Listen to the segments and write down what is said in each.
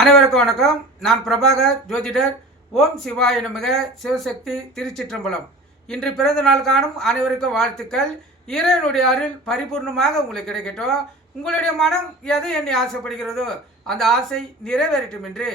அனைவருக்கும் வணக்கம். நான் பிரபாகர் ஜோதிடர். ஓம் சிவாய நமக. சிவசக்தி திருச்சிற்றம்பலம். இன்று பிறந்த நாள் காணும் அனைவருக்கும் வாழ்த்துக்கள். இறைவனுடைய அருள் பரிபூர்ணமாக உங்களுக்கு கிடைக்கட்டும். உங்களுடைய மனம் எதை என்னை ஆசைப்படுகிறதோ அந்த ஆசை நிறைவேறட்டும் என்று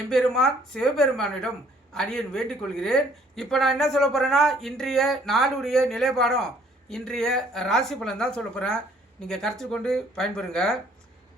எம்பெருமான் சிவபெருமானிடம் அடியேன் வேண்டிக் கொள்கிறேன். இப்போ நான் என்ன சொல்ல போகிறேன்னா இன்றைய நாளுடைய நிலைப்பாடம் இன்றைய ராசி பலன் தான் சொல்ல போகிறேன் நீங்கள் கருத்து கொண்டு பயன்பெறுங்க.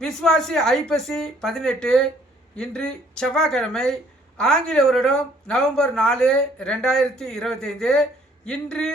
விஸ்வாசி ஐப்பசி பதினெட்டு இன்று செவ்வாய்க்கிழமை ஆங்கில வருடம் நவம்பர் நாலு ரெண்டாயிரத்தி இருபத்தைந்து இன்று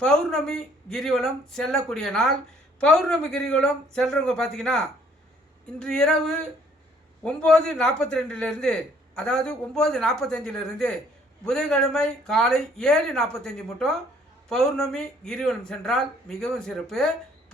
பௌர்ணமி கிரிவலம் செல்லக்கூடிய நாள். பௌர்ணமி கிரிவலம் செல்றவங்க பார்த்தீங்கன்னா இன்று இரவு ஒம்பது நாற்பத்தி ரெண்டுலேருந்து அதாவது ஒம்பது நாற்பத்தஞ்சிலிருந்து புதன்கிழமை காலை ஏழு நாற்பத்தஞ்சு மட்டும் பௌர்ணமி கிரிவலம் சென்றால் மிகவும் சிறப்பு.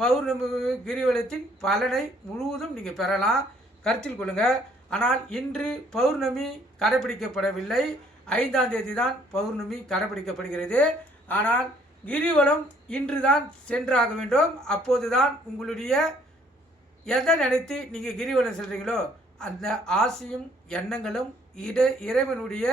பௌர்ணமி கிரிவலத்தின் பலனை முழுவதும் நீங்கள் பெறலாம். கருத்தில் கொள்ளுங்கள் ஆனால் இன்று பௌர்ணமி கடைபிடிக்கப்படவில்லை. ஐந்தாம் தேதி தான் பௌர்ணமி கடைபிடிக்கப்படுகிறது. ஆனால் கிரிவலம் இன்று தான் சென்றாக வேண்டும். அப்போது தான் உங்களுடைய எதை நினைத்து நீங்கள் கிரிவலம் செல்கிறீங்களோ அந்த ஆசையும் எண்ணங்களும் இட இறைவனுடைய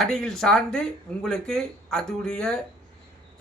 அடியில் சார்ந்து உங்களுக்கு அதுடைய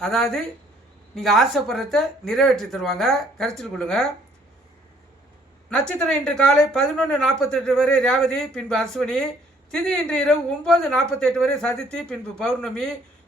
அதாவது நீங்கள் ஆசைப்படுறத நிறைவேற்றி தருவாங்க. கருத்தில் கொள்ளுங்கள் நட்சத்திரம் இன்று காலை பதினொன்று நாற்பத்தெட்டு வரை ரேவதி பின்பு அஸ்வினி திதி இன்று இரவு ஒம்பது நாற்பத்தெட்டு வரை சதித்தி பின்பு பௌர்ணமி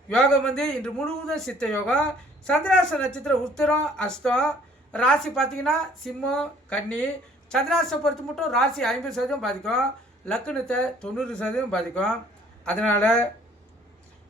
யோகம் வந்து இன்று முழுவதும் சித்த யோகம் சந்திராச நட்சத்திரம் உத்தரம் அஸ்தம் ராசி பார்த்தீங்கன்னா சிம்மம் கன்னி சந்திராசை பொறுத்து மட்டும் ராசி ஐம்பது சதவீதம் பாதிக்கும் லக்னத்தை தொண்ணூறு சதவீதம் பாதிக்கும். அதனால்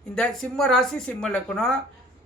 இந்த சிம்ம ராசி சிம்ம லக்கணம்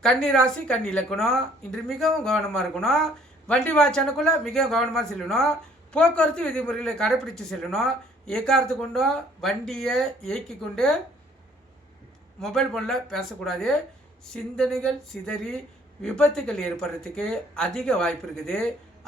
கன்னி ராசி கன்னி லக்கணம் இன்று மிகவும் கவனமாக இருக்கணும். வண்டி வாய்ச்சானுக்குள்ளே மிகவும் கவனமாக செல்லணும். போக்குவரத்து விதிமுறைகளை கடைப்பிடித்து செல்லணும். எக்காரத்து கொண்டும் வண்டியை இயக்கி கொண்டு மொபைல் ஃபோனில் பேசக்கூடாது. சிந்தனைகள் சிதறி விபத்துகள் ஏற்படுறதுக்கு அதிக வாய்ப்பு இருக்குது.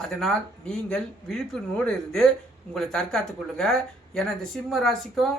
அதனால் நீங்கள் விழிப்புணர்வோடு இருந்து உங்களை தற்காத்து கொள்ளுங்கள் ஏன்னா இந்த சிம்ம ராசிக்கும்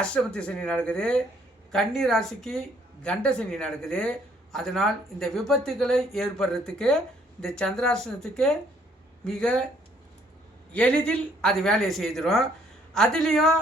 அஷ்டமத்து சனி நடக்குது. கன்னி ராசிக்கு கண்ட சனி நடக்குது. அதனால் இந்த விபத்துகளை ஏற்படுறதுக்கு இந்த சந்திராசனத்துக்கு மிக எளிதில் அது வேலையை செய்திடும் அதுலேயும்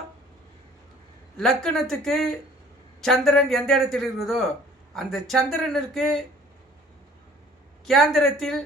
லக்கணத்துக்கு சந்திரன் எந்த இடத்தில் இருக்குதோ அந்த சந்திரனுக்கு கேந்திரத்தில்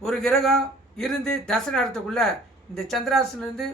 ஒரு கிரகம் இருந்து தசை நேரத்துக்குள்ளே இந்த சந்திராசனிலிருந்து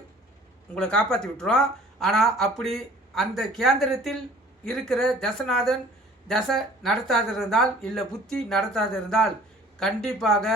உங்களை காப்பாற்றி விட்டுரும். ஆனால் அப்படி அந்த கேந்திரத்தில் இருக்கிற தசநாதன் தசை நடத்தாது இருந்தால் இல்லை புத்தி நடத்தாது இருந்தால் கண்டிப்பாக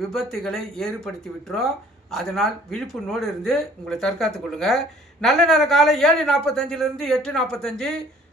விபத்துகளை ஏற்படுத்தி விட்டுரும். அதனால் விழிப்புணோடு இருந்து உங்களை தற்காத்து கொள்ளுங்கள் நல்ல நேர காலை ஏழு நாற்பத்தஞ்சிலிருந்து எட்டு நாற்பத்தஞ்சு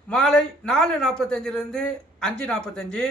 மாலை நாலு நாற்பத்தஞ்சிலிருந்து அஞ்சு நாற்பத்தஞ்சு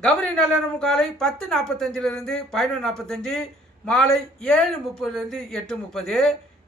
கௌரி நல்ல காலை பத்து நாற்பத்தஞ்சிலிருந்து பதினொன்று நாற்பத்தஞ்சு மாலை ஏழு முப்பதுலேருந்து எட்டு முப்பது.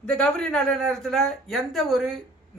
இந்த கௌரி நல்ல நேரத்தில் எந்த ஒரு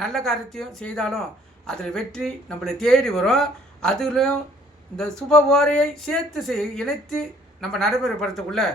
நல்ல காரியத்தையும் செய்தாலும் அதில் வெற்றி நம்மளை தேடி வரும். அதுலேயும் இந்த சுப ஓரையை சேர்த்து செய் இணைத்து நம்ம நடைமுறைப்படுத்தக்குள்ளே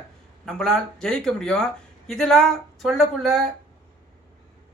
நம்மளால் ஜெயிக்க முடியும். இதெல்லாம் சொல்லக்குள்ள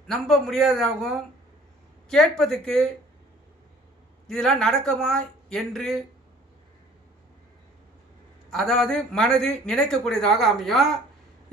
நம்ப முடியாததாகவும் கேட்பதுக்கு இதெல்லாம் நடக்குமா என்று அதாவது மனது நினைக்கக்கூடியதாக அமையும்.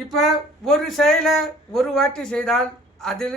இப்போ ஒரு செயலை ஒரு வாட்டி செய்தால் அது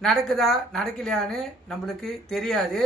நடக்குதா நடக்கலையான்னு நம்மளுக்கு தெரியாது.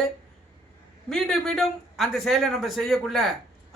மீண்டும் மீண்டும் அந்த செயலை நம்ம செய்யக்குள்ள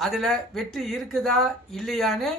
அதில் வெற்றி இருக்குதா இல்லையான்னு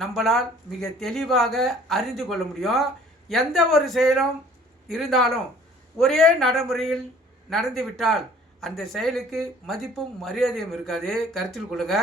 நம்மளால் மிக தெளிவாக அறிந்து கொள்ள முடியும். எந்த ஒரு செயலும் இருந்தாலும் ஒரே நடைமுறையில் நடந்துவிட்டால் அந்த செயலுக்கு மதிப்பும் மரியாதையும் இருக்காது. கருத்தில் கொள்ளுங்க.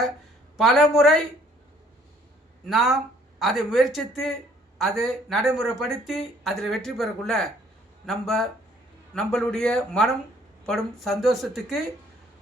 பல முறை நாம் அதை முயற்சித்து அதை நடைமுறைப்படுத்தி அதில் வெற்றி பெறக்குள்ள நம்ம நம்மளுடைய மனம் படும் சந்தோஷத்துக்கு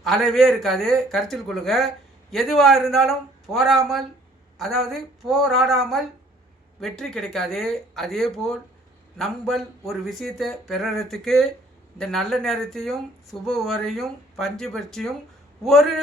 அளவே இருக்காது. கருத்தில் கொள்ளுங்கள் எதுவாக இருந்தாலும் போராமல் அதாவது போராடாமல் வெற்றி கிடைக்காது. அதே போல் நம்மள் ஒரு விஷயத்தை பெறறதுக்கு இந்த நல்ல நேரத்தையும் சுப ஓரையும் பஞ்சு பட்சியும் ஒரு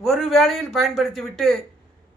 ஒரு வேளையில் பயன்படுத்திவிட்டு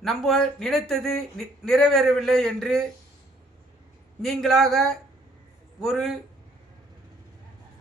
நம்ம நினைத்தது நி- நிறைவேறவில்லை என்று நீங்களாக ஒரு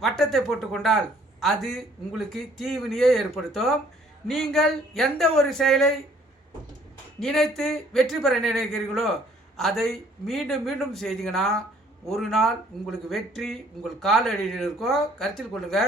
வட்டத்தை போட்டுக்கொண்டால் அது உங்களுக்கு தீவினையே ஏற்படுத்தும். நீங்கள் எந்த ஒரு செயலை நினைத்து வெற்றி பெற நினைக்கிறீர்களோ அதை மீண்டும் மீண்டும் செய்தீங்கன்னா ஒரு நாள் உங்களுக்கு வெற்றி உங்கள் காலடியில் இருக்கோ கருத்தில் கொள்ளுங்க.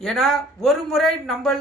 ஏன்னா ஒரு முறை நம்ம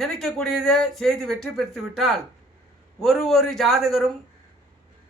நினைக்கக்கூடியதை செய்து வெற்றி பெற்று விட்டால் ஒரு ஒரு ஜாதகரும்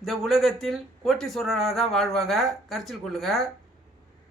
இந்த உலகத்தில் கோட்டீஸ்வரராக தான் வாழ்வாங்க. கருத்தில் கொள்ளுங்க.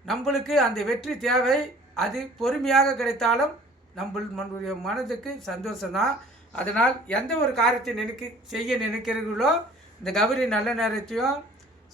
நம்மளுக்கு அந்த வெற்றி தேவை. அது பொறுமையாக கிடைத்தாலும் நம்ம நம்மளுடைய மனதுக்கு சந்தோஷம்தான். அதனால் எந்த ஒரு காரியத்தை நினைக்க செய்ய நினைக்கிறீர்களோ இந்த கௌரி நல்ல நேரத்தையும்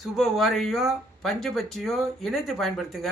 சுப ஓரையும் பஞ்சபட்சியும் இணைத்து பயன்படுத்துங்க.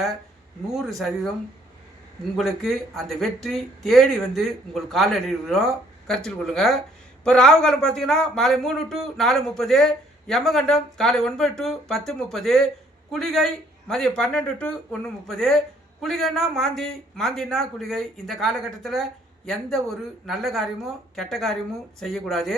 நூறு சதவீதம் உங்களுக்கு அந்த வெற்றி தேடி வந்து உங்கள் காலடிவிலும் கருத்தில் கொள்ளுங்கள் இப்போ ராகு காலம் பார்த்தீங்கன்னா மாலை மூணு டு நாலு முப்பது யமகண்டம் காலை ஒன்பது டு பத்து முப்பது குளிகை மதியம் பன்னெண்டு டு ஒன்று முப்பது குளிகைன்னா மாந்தி மாந்தின்னா குளிகை. இந்த காலகட்டத்தில் எந்த ஒரு நல்ல காரியமும் கெட்ட காரியமும் செய்யக்கூடாது.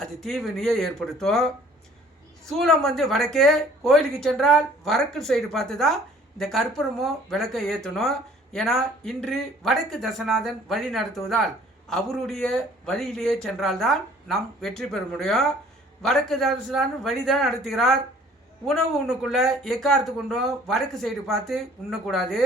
அது தீவினையை ஏற்படுத்தும். சூளம் வந்து வடக்கே கோயிலுக்கு சென்றால் வடக்கு சைடு பார்த்து தான் இந்த கற்பூரமும் விளக்கை ஏற்றணும் ஏன்னா இன்று வடக்கு தசநாதன் வழி நடத்துவதால் அவருடைய வழியிலேயே சென்றால்தான் நாம் வெற்றி பெற முடியும். வடக்கு தசநாதன் வழி தான் நடத்துகிறார். உணவு உண்ணுக்குள்ளே எக்காரத்து கொண்டும் வடக்கு சைடு பார்த்து உண்ணக்கூடாது.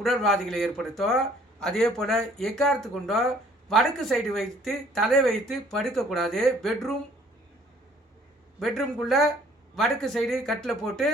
உடல்வாதிகளை ஏற்படுத்தும். அதே போல் எக்காரத்து கொண்டோ வடக்கு சைடு வைத்து தலை வைத்து படுக்கக்கூடாது. பெட்ரூம் பெட்ரூம்குள்ளே வடக்கு சைடு கட்டில் போட்டு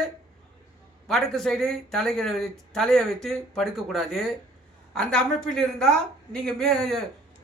வடக்கு சைடு தலைகளை வைத்து தலையை வைத்து படுக்கக்கூடாது. அந்த அமைப்பில் இருந்தால் நீங்கள் மே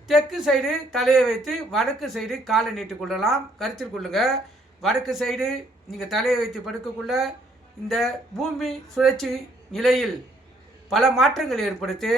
தெற்கு சைடு தலையை வைத்து வடக்கு சைடு காலை நீட்டு கொள்ளலாம். கருத்தில் கொள்ளுங்கள் வடக்கு சைடு நீங்கள் தலையை வைத்து படுக்கக்குள்ள இந்த பூமி சுழற்சி நிலையில் பல மாற்றங்கள் ஏற்படுத்தி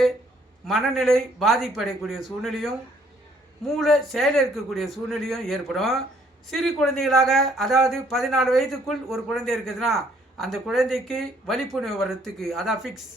மனநிலை பாதிப்படையக்கூடிய சூழ்நிலையும் மூளை செயல் இருக்கக்கூடிய சூழ்நிலையும் ஏற்படும். சிறு குழந்தைகளாக அதாவது பதினாலு வயதுக்குள் ஒரு குழந்தை இருக்குதுன்னா அந்த குழந்தைக்கு வழிப்புணர்வு வர்றதுக்கு அதான் ஃபிக்ஸ்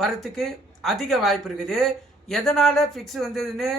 வர்றதுக்கு அதிக வாய்ப்பு இருக்குது. எதனால் ஃபிக்ஸ் வந்ததுன்னு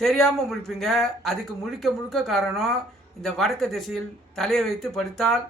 தெரியாமல் முழிப்பீங்க. அதுக்கு முழிக்க முழுக்க காரணம் இந்த வடக்கு திசையில் தலையை வைத்து படுத்தால்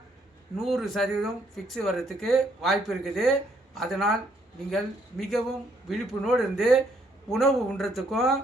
நூறு சதவீதம் ஃபிக்ஸ் வர்றதுக்கு வாய்ப்பு இருக்குது. அதனால் நீங்கள் மிகவும் விழிப்புணோடு இருந்து உணவு உண்றதுக்கும்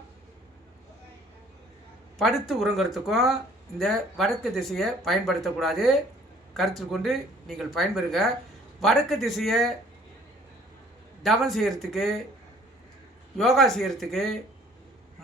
படுத்து உறங்குறதுக்கும் இந்த வடக்கு திசையை பயன்படுத்தக்கூடாது. கருத்தில் கொண்டு நீங்கள் பயன்பெறுங்க. வடக்கு திசையை தவம் செய்கிறதுக்கு யோகா செய்கிறதுக்கு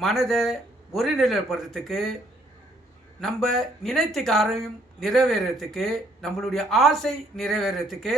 மனதை ஒருநிலைப்படுறதுக்கு நம்ம நினைத்த காரியம் நிறைவேறத்துக்கு நம்மளுடைய ஆசை நிறைவேறத்துக்கு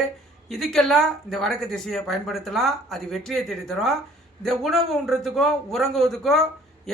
இதுக்கெல்லாம் இந்த வடக்கு திசையை பயன்படுத்தலாம். அது வெற்றியை தேடித்தரும். இந்த உணவு உண்றதுக்கும் உறங்குவதுக்கும்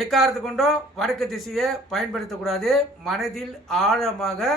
எக்காரத்து கொண்டோ வடக்கு திசையை பயன்படுத்தக்கூடாது. மனதில் ஆழமாக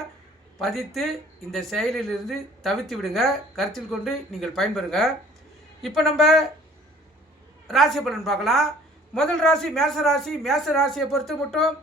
பதித்து இந்த செயலிலிருந்து தவித்து விடுங்க. கருத்தில் கொண்டு நீங்கள் பயன்பெறுங்க. இப்போ நம்ம ராசி பலன் பார்க்கலாம். முதல் ராசி மேச ராசி. மேச ராசியை பொறுத்து மட்டும்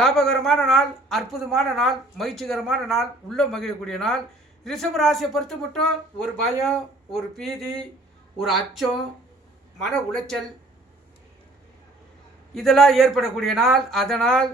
லாபகரமான நாள் அற்புதமான நாள் மகிழ்ச்சிகரமான நாள் உள்ள மகிழக்கூடிய நாள். ரிஷப ராசியை பொறுத்து மட்டும் ஒரு பயம் ஒரு பீதி ஒரு அச்சம் மன உளைச்சல். இதெல்லாம் ஏற்படக்கூடிய நாள். அதனால்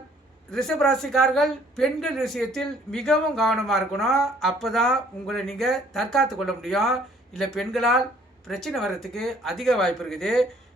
ரிஷப ராசிக்காரர்கள் பெண்கள் விஷயத்தில் மிகவும் கவனமாக இருக்கணும். அப்போ தான் உங்களை நீங்கள் தற்காத்து கொள்ள முடியும். இல்லை பெண்களால் பிரச்சனை வர்றதுக்கு அதிக வாய்ப்பு இருக்குது.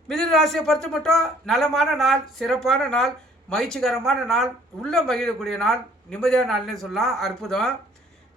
மிதுன ராசியை பொறுத்து மட்டும் நலமான நாள் சிறப்பான நாள் மகிழ்ச்சிகரமான நாள் உள்ள மகிழக்கூடிய நாள் நிம்மதியான நாள்னு சொல்லலாம். அற்புதம்.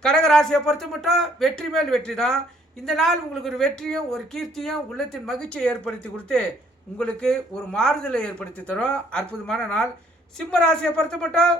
கடக ராசியை பொறுத்த மட்டும் வெற்றி மேல் வெற்றி தான். இந்த நாள் உங்களுக்கு ஒரு வெற்றியும் ஒரு கீர்த்தியும் உள்ளத்தின் மகிழ்ச்சியை ஏற்படுத்தி கொடுத்து உங்களுக்கு ஒரு மாறுதலை ஏற்படுத்தி தரும். அற்புதமான நாள். சிம்ம ராசியை பொறுத்த மட்டும்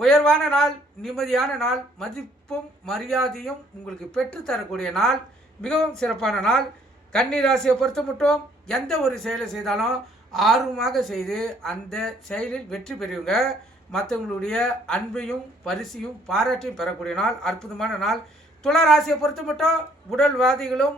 உயர்வான நாள் நிம்மதியான நாள் மதிப்பும் மரியாதையும் உங்களுக்கு பெற்றுத்தரக்கூடிய நாள் மிகவும் சிறப்பான நாள். கன்னி ராசியை பொறுத்த மட்டும் எந்த ஒரு செயலை செய்தாலும் ஆர்வமாக செய்து அந்த செயலில் வெற்றி பெறுவீங்க. மற்றவங்களுடைய அன்பையும் பரிசையும் பாராட்டியும் பெறக்கூடிய நாள் அற்புதமான நாள். துளா ராசியை பொறுத்து மட்டும் உடல்வாதிகளும்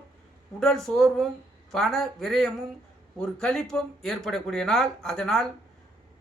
உடல் சோர்வும் பண விரயமும் ஒரு கழிப்பும் ஏற்படக்கூடிய நாள். அதனால்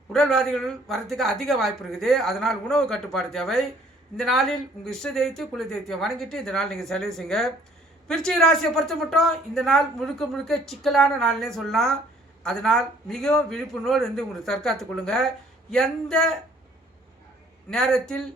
உடல்வாதிகள் வரத்துக்கு அதிக வாய்ப்பு இருக்குது. அதனால் உணவு கட்டுப்பாடு தேவை. இந்த நாளில் உங்கள் இஷ்ட தெய்வத்தை குல தெய்வத்தை வணங்கிட்டு இந்த நாள் நீங்கள் செலவு செய்யுங்க. விருச்சிக ராசியை பொறுத்த மட்டும் இந்த நாள் முழுக்க முழுக்க சிக்கலான நாள்னே சொல்லலாம். அதனால் மிகவும் விழிப்புணர்வோடு இருந்து உங்களுக்கு தற்காத்துக் கொள்ளுங்கள் எந்த நேரத்தில்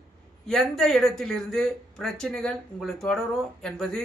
எந்த இடத்திலிருந்து பிரச்சனைகள் உங்களை தொடரும் என்பது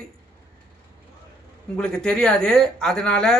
உங்களுக்கு தெரியாது. அதனால்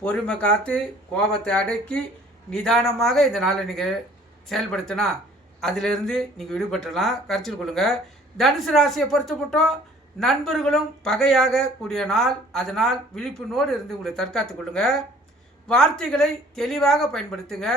பொறுமை காத்து கோபத்தை அடக்கி நிதானமாக இந்த நாளை நீங்கள் செயல்படுத்தினா அதிலிருந்து நீங்கள் விடுபட்டுறலாம் கருத்தில் கொள்ளுங்கள் தனுசு ராசியை பொறுத்த மட்டும் நண்பர்களும் பகையாக கூடிய நாள். அதனால் விழிப்புணோடு இருந்து உங்களை தற்காத்துக் கொள்ளுங்கள் வார்த்தைகளை தெளிவாக பயன்படுத்துங்க.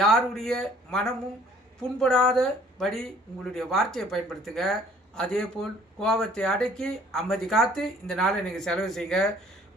யாருடைய மனமும் புண்படாதபடி உங்களுடைய வார்த்தையை பயன்படுத்துங்க. அதே போல் கோபத்தை அடக்கி அமைதி காத்து இந்த நாளை நீங்கள் செலவு செய்யுங்க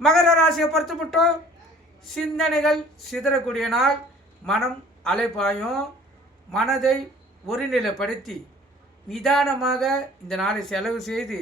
மகர ராசியை பொறுத்து மட்டும் சிந்தனைகள் சிதறக்கூடிய நாள். மனம் அலைப்பாயும் மனதை ஒருநிலைப்படுத்தி நிதானமாக இந்த நாளை செலவு செய்து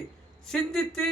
சிந்தித்து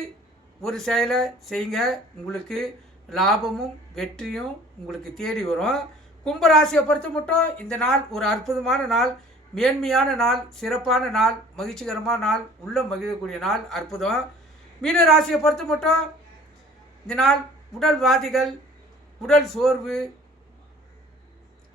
ஒரு செயலை செய்யுங்க உங்களுக்கு லாபமும் வெற்றியும் உங்களுக்கு தேடி வரும். கும்பராசியை பொறுத்து மட்டும் இந்த நாள் ஒரு அற்புதமான நாள். மேன்மையான நாள் சிறப்பான நாள் மகிழ்ச்சிகரமான நாள் உள்ள மகிழக்கூடிய நாள் அற்புதம். மீன ராசியை பொறுத்த மட்டும் இந்த நாள் உடல் வாதிகள் உடல் சோர்வு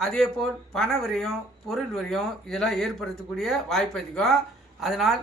அதே போல் பண வரையும் பொருள் வரையும் இதெல்லாம் ஏற்படுத்தக்கூடிய வாய்ப்பு அதிகம். அதனால்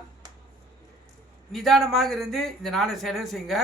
நிதானமாக இருந்து இந்த நாளை செலவு செய்யுங்க.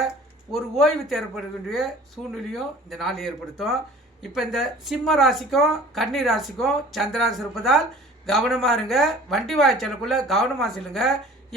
ஒரு ஓய்வு தேவைப்படக்கூடிய சூழ்நிலையும் இந்த நாள் ஏற்படுத்தும். இப்போ இந்த சிம்ம ராசிக்கும் கன்னி ராசிக்கும் சந்திராசி இருப்பதால் கவனமாக இருங்க. வண்டி வாய்ச்சலுக்குள்ளே கவனமாக செல்லுங்க.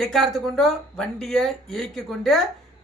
எக்காரத்து கொண்டோ வண்டியை இயக்கி கொண்டே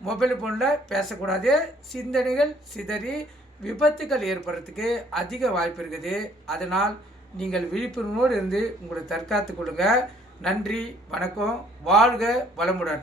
மொபைல் ஃபோனில் பேசக்கூடாது. சிந்தனைகள் சிதறி விபத்துக்கள் ஏற்படுறதுக்கு அதிக வாய்ப்பு இருக்குது. அதனால் நீங்கள் விழிப்புணர்வோடு இருந்து உங்களை தற்காத்து கொள்ளுங்கள் நன்றி வணக்கம். வாழ்க வளமுடன்.